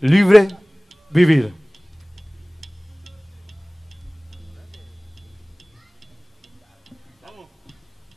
libre vivir.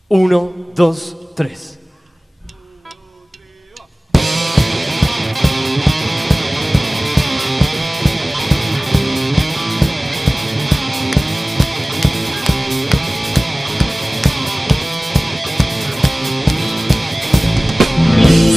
Uno, dos, tres.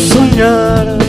Soñar,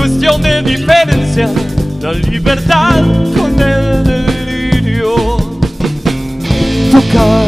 cuestión de diferencia la libertad con el delirio. Tocar,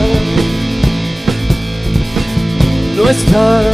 no estar.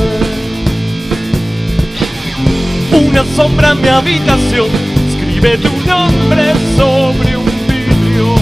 Una sombra en mi habitación, escribe tu nombre sobre un vidrio.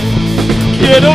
Quiero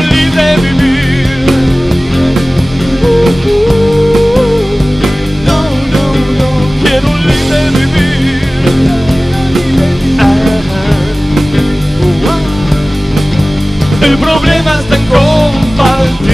El problema está en compartir.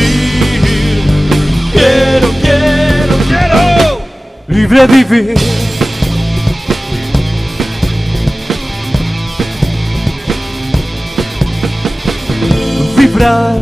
Quiero, quiero, quiero. Libre vivir. Vibrar.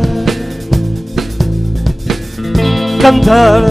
Cantar.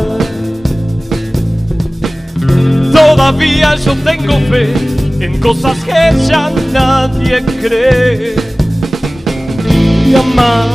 Todavía yo tengo fe en cosas que ya nadie cree y amar.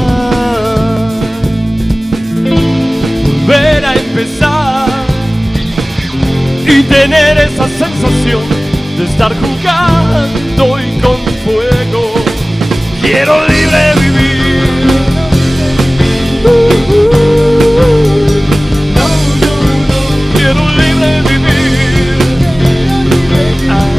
Volver a empezar y tener esa sensación de estar jugando y con fuego. Quiero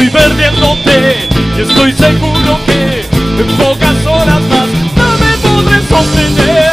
Estoy perdiéndote y estoy seguro que en pocas horas más no me podré sostener.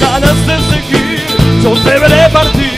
Ganas de seguir, yo deberé partir.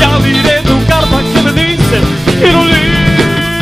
Ya abriré tu carta que me dice quiero libre.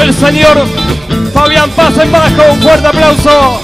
El señor Fabián Paz en bajo, un fuerte aplauso.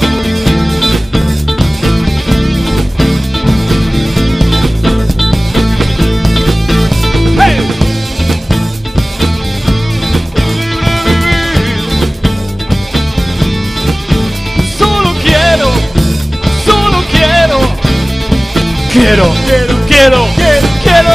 Quiero, quiero, quiero, quiero, quiero,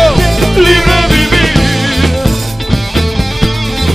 libre vivir,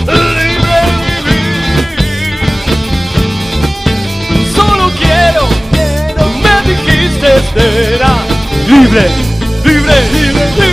libre vivir. Solo quiero, quiero, me dijiste será libre, libre, libre, libre,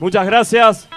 Muchas gracias.